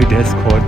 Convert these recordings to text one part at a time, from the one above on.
คือเดสโคด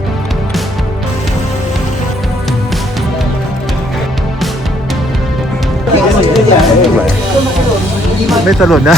ไม่สลดนะ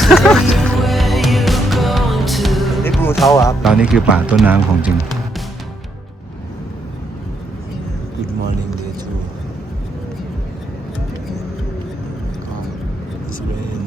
นี่บลูเทาครับตอนนี้คือป่าต้นน้ำของจริง Good morning day two Come It's rain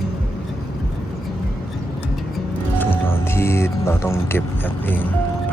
ถูกตอนที่เราต้องเก็บแอปเอง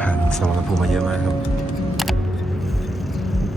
ผ่านสมรภูมิมาเยอะมากครับ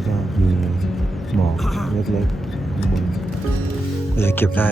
ก็มีหมอกเล็กๆข้างบนเลยเก็บได้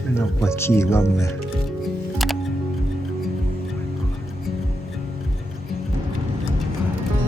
ไม่ต้องปวดขี้อีกรอบนึงเลย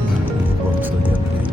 มาถึงบนโซเดียมเลย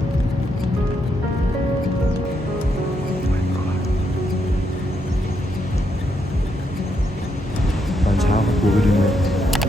ตอนเช้าของกูไปดูเลย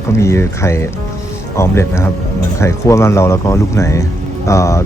ก็มีไข่ ออมเล็ตนะครับเหมือนไข่คั่วบ้านเราแล้วก็ลูกไหน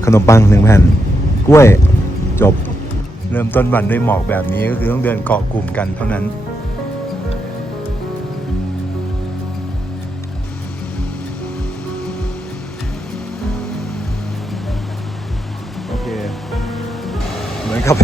ขนมปังหนึ่งแผ่นกล้วยจบ เริ่มต้นวันด้วยหมอกแบบนี้ก็คือต้องเดินเกาะกลุ่มกันเท่านั้นโอเคเหมือนกับ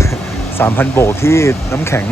3,000 โบกที่น้ำแข็ง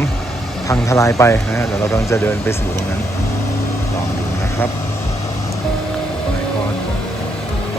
พังทลายไปนะฮะเดี๋ยวเรากำลังจะเดินไปสู่ตรงนั้น ลองดูนะครับ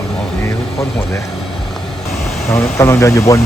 ตอนมองนี้โคตรโหดเลยเรากำลังเดินอยู่บน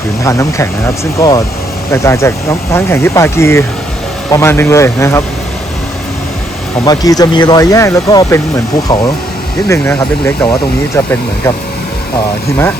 ผืนทานน้ำแข็งนะครับ ซึ่งก็แตกต่างจากน้ำทานแข็งที่ปากีประมาณหนึ่งเลยนะครับ ของปากีจะมีรอยแยกแล้วก็เป็นเหมือนภูเขานิดหนึ่งนะครับเล็กๆแต่ว่าตรงนี้จะเป็นเหมือนกับหิมะ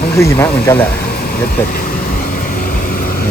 มันคือหิมะเหมือนกันแหละเย็ดเป็ด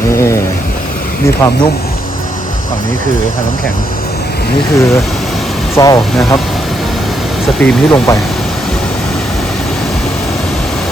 นี่มีความนุ่มฝั่งนี้คือทานน้ำแข็งนนี้คือฟอลนะครับ สตรีมที่ลงไป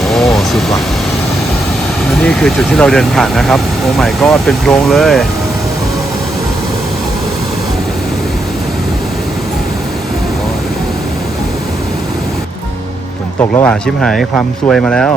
อ้สุดว่ะนี่คือจุดที่เราเดินผ่านนะครับ โอ้ไม่ก็เป็นโรงเลยฝนตกแล้วอะชิมหายความซวยมาแล้ว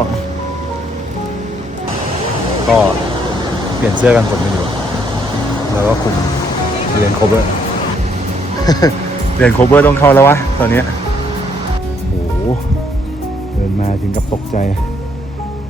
ก็เปลี่ยนเสื้อกันฝนกันอยู่ แล้วก็คุมเรียนโคเวอร์ เรียนโคเวอร์ต้องเข้าแล้ววะ ตอนนี้ มาถึงกับตกใจ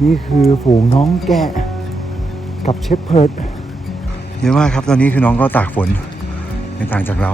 นี่คือฝูงน้องแกะกับเชฟเพิร์ดเยอะมากครับ ตอนนี้คือน้องก็ตากฝนไม่ต่างจากเรา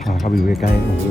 พาเข้าไปดูใกล้ๆโอ้โห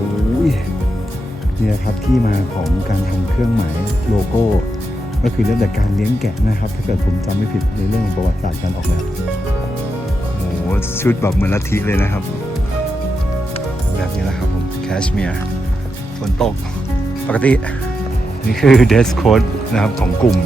เนี่ยครับที่มาของการทำเครื่องหมายโลโก้ ก็คือเริ่มจากการเลี้ยงแกะนะครับ ถ้าเกิดผมจำไม่ผิดในเรื่องของประวัติศาสตร์การออกแบบโอ้โหชุดแบบเหมือนลัทธิเลยนะครับ แบบนี้แหละครับผมแคชเมียร์ ฝนตกปกติ นี่คือเดสโค้ดนะครับของกลุ่ม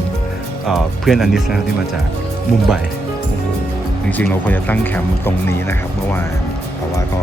เเพื่อนอันนิสนะครับที่มาจากมุมไบจริงๆ เราควรจะตั้งแคมป์ตรงนี้นะครับเมื่อวานแต่ว่าก็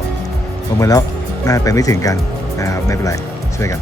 ประเมินแล้วน่าไปไม่ถึงกันนะครับไม่เป็นไรช่วยกัน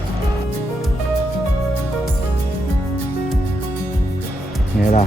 ไงล่ะ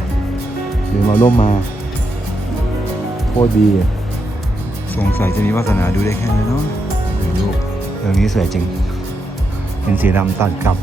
เดี๋ยวมาร่วมมาโคตรดีสงสัยจะมีวาสนาดูได้แค่นี้เนาะดูลูเรื่องนี้สวยจริง เป็นสีดำตัดกับ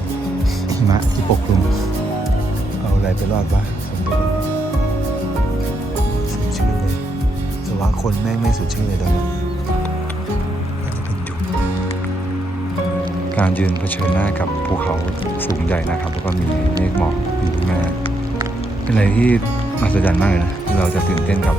หิมะที่ปกคลุม เอาอะไรไปรอดวะสมเด็จสดชื่นเลยแต่ว่าคนแม่งไม่สุดชื่นเลยตอนนี้น่าจะเป็นยุงการยืนเผชิญหน้ากับภูเขาสูงใหญ่นะครับ แล้วก็มีเมฆหมอกอยู่ข้างหน้าเป็นอะไรที่มหัศจรรย์มากเลยนะ เราจะตื่นเต้นกับ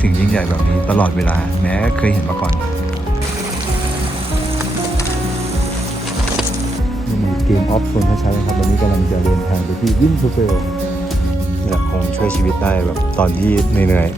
สิ่งยิ่งใหญ่แบบนี้ตลอดเวลา แม้เคยเห็นมาก่อน เกมออฟโซนใช้นะครับวันนี้กำลังจะเดินทางไปที่ยิมซูเฟลนี่แหละคงช่วยชีวิตได้แบบตอนที่เหนื่อย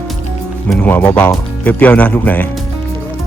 ๆมึนหัวเบาๆ เปรี้ยวๆนะลูกไหน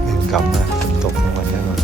เห็นกำนะฝนตกทั้งวันแน่นอน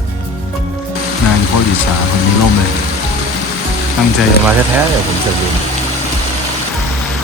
งานโคตรอิจฉาคนนี้ร่มเลย ตั้งใจมาแท้ๆเดี๋ยวผมจะลืม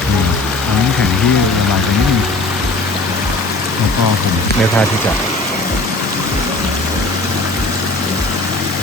อืมอันนี้แข่งที่ละลายไปนิดนึงแล้วก็ผมไม่พลาดที่จะ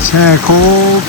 แช่โคก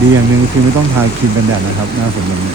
ดีอย่างหนึ่งคือไม่ต้องทาครีมกันแดดนะครับ หน้าผมแบบนี้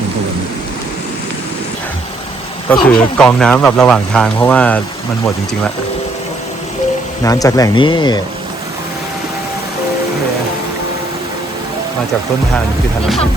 มันก็แบบนี้ ก็คือกองน้ำแบบระหว่างทาง เพราะว่ามันหมดจริงๆแล้วน้ำจากแหล่งนี้ มาจากต้นทางคือถนนเละ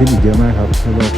ขึ้นอีกเยอะมากครับในโลก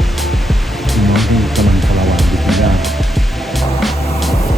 น้องที่กำลังพลาวานดินยาก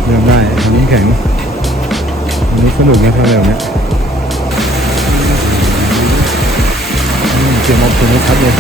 เริ่มได้อันนี้แข็งอันนี้สนุกนะครับแบบเนี้ยเกียร์มอบตัวนี้ครับเลย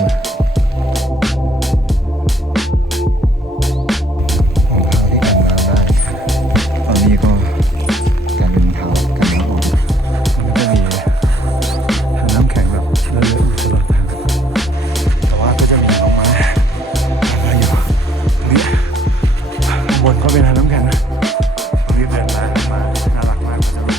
Mm-hmm.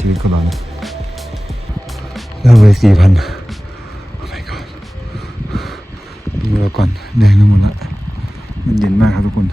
ชีวิตของเราเนี่ยเริ่มเลยสี่พัน Oh my god ดูเราก่อนแดงไปหมดละมันเย็นมากครับทุกคน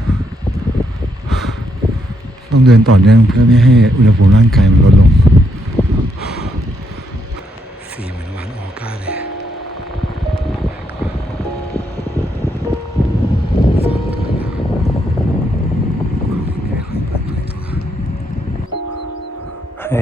ต้องเดินต่อเนื่องเพื่อไม่ให้อุณหภูมิร่างกายมันลดลง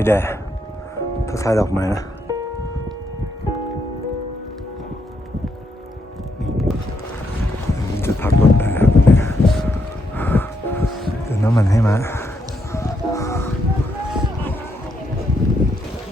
แดทักทายดอกไม้นะจุดพักรถนะครับเติมน้ำมันให้มา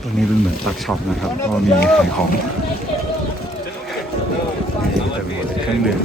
ตรงนี้เป็นเหมือนตักช็อปนะครับ ก็มีขายของนี่จะมีเครื่องดื่ม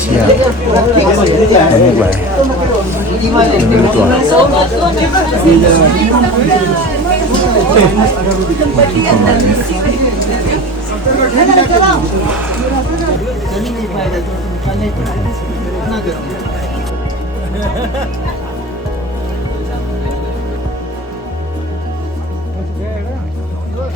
เชี่ยมันไม่ไหวมันไม่รู้ตั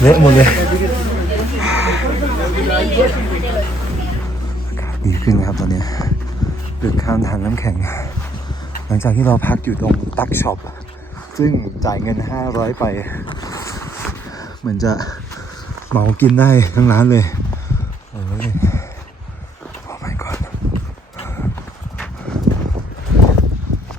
เละหมดเลยอากาศดีขึ้นนะครับตอนนี้ดึกข้ามทางน้ำแข็ง หลังจากที่เราพักอยู่ตรงตักช็อปซึ่งจ่ายเงิน 500 ไป เหมือนจะเหมากินได้ทั้งร้านเลยโอ้ยโอ้ my god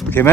โอเคไหม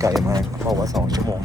ไกลมากเพราะว่าสองชั่วโมง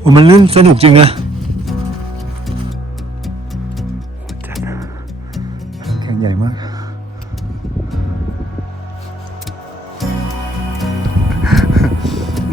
โอ้มันลื่นสนุกจริงนะ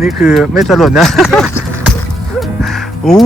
นี่คือไม่สลดนะโอ้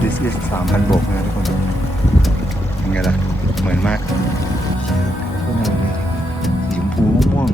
ดิสอิสามพันบกนะทุกคนเป็นไงล่ะ เหมือนมากพวกเรายสีชมพูม่วง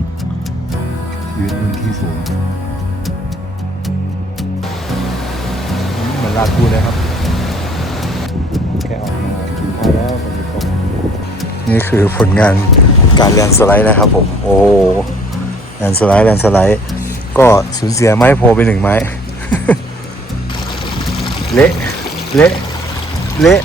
ชีวิพื้นที่สูง เหมือนลาทูเลยครับแค่ออกมากิแล้ว นี่คือผลงานการแลนสไลด์นะครับผม โอ้แลนสไลด์แลนสไลด์ ก็สูญเสียไม้โพไปหนึ่งไม้ เละเละเละ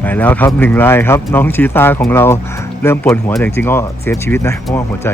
ไปแล้วครับหนึ่งลายครับ น้องชีตาของเราเริ่มปวดหัวแต่จริงก็เซฟชีวิตนะเพราะว่าหัวใจ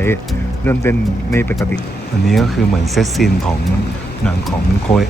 เริ่มเต้นไม่ปกติ อันนี้ก็คือเหมือนเซตซีนของหนังของโคย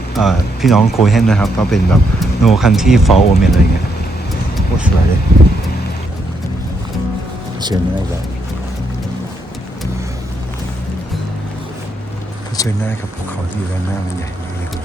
พี่น้องโคยเฮนนะครับ ก็เป็นแบบโนคันที่ฟอลโอเมนอะไรเงี้ยโคตรสวยเลย เชิญได้ครับเผชิญหน้ากับภูเขาที่อยู่ด้านหน้ามันใหญ่มากเลยครับ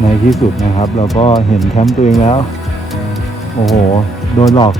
ในที่สุดนะครับ เราก็เห็นแคมป์ตัวเองแล้ว โอ้โห โดนหลอก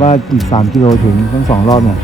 ว่าอีก 3 กิโลถึงทั้งสองรอบเนี่ย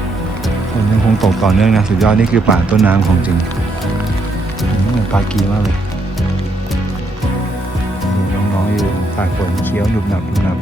ฝนยังคงตกต่อเนื่องนะ สุดยอดนี่คือป่าต้นน้ำของจริงอืมปลากีมากเลยมีน้องๆอยู่ตากฝนเคี้ยวหนุบหนับหนุบหนับ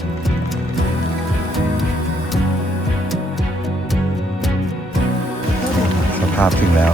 ภาพถึงแล้ว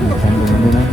มีแคมป์ตรงนั้นด้วยนะ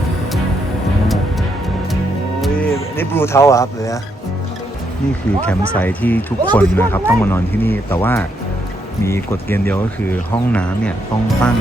โอ้ยนี่บลูเทาครับเลยนะนี่คือแคมป์ไซต์ที่ทุกคนนะครับ ต้องมานอนที่นี่ แต่ว่ามีกฎเกณฑ์เดียวก็คือห้องน้ำเนี่ยต้องตั้ง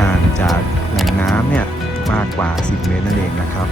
ห่างจากแหล่งน้ำเนี่ยมากกว่า 10 เมตรนั่นเองนะครับ